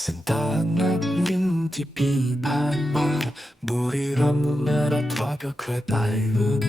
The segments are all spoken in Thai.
เส้นทางนักบินที่พี่ผ่านมาบุรีรัมย์แมาราธอนก็เคยไปลุ้น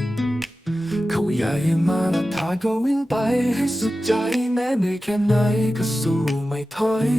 เขาใหญ่มาราธอนก็วิ่งไปให้สุดใจแม้เหนื่อยแค่ไหนก็สู้ไม่ถอย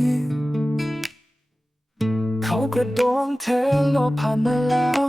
เขากระโดงเทโลผ่านมาแล้ว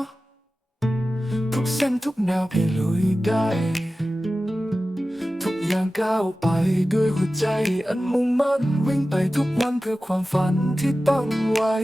ทุกเส้นทุกแนวพี่ลุยได้ อย่างก้าวไปด้วยหัวใจอันมุ่งมั่นวิ่งไปทุกวันเพื่อความฝันที่ตั้งไว้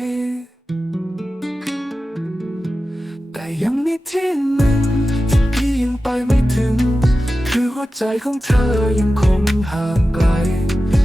แต่ยังมีที่หนึ่งที่พี่ยังไปไม่ถึง คือหัวใจของเธอยังคงห่างไกล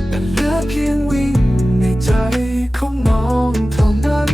แต่เหลือเพียงวิ่งในใจของน้องเท่านั้น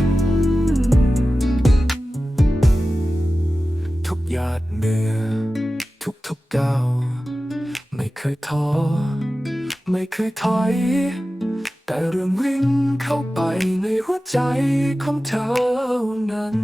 ทุกหยาดเหงื่อทุกทุกก้าว ยท้อ ไม่เคยถอย แต่เรื่องวิ่งเข้าไปในหัวใจของเธอนั้น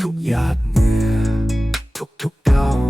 ทุกหยาดเหงื่อทุกทุกๆก้าว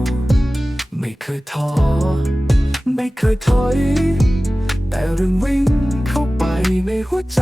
ไม่เคยท้อ ไม่เคยถอย แต่เรื่องวิ่งเข้าไปในหัวใจ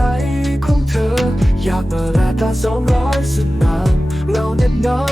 ของเธอ อยากมาราตาสองร้อยสนามเราเน็ดน้ำขวา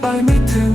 ไปไม่ถึง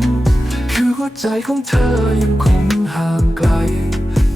คือหัวใจของเธอยังคงห่างไกล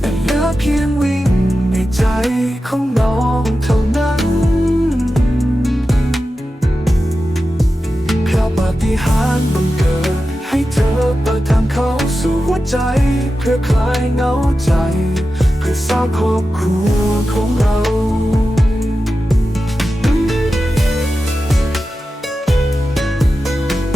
แต่เหลือเพียงวิ่งในใจของ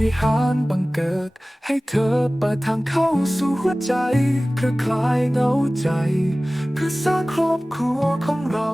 ฏิหารบังเกิด ให้เธอเปิดทางเข้าสู่หัวใจ เพื่อคลายเหงาใจ เพื่อสร้างครอบครัวของเรา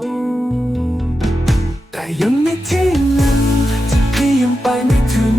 แต่ยังมีที่หนึ่งที่พี่ยังไปไม่ถึง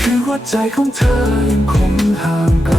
คือหัวใจของเธอยังคงห่างไกล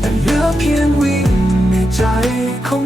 แต่เหลือเพียงวิ่งในใจของ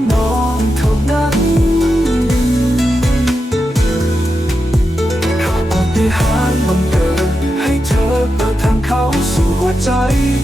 เข้าสู่หัวใจ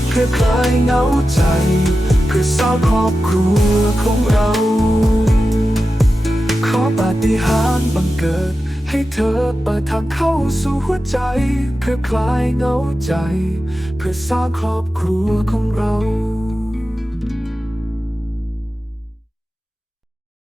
เพื่อคลายเหงาใจ เพื่อสร้างครอบครัวของเรา ขอปาฏิหาริย์บังเกิด ให้เธอเปิดทางเข้าสู่หัวใจ เพื่อคลายเหงาใจ เพื่อสร้างครอบครัวของเรา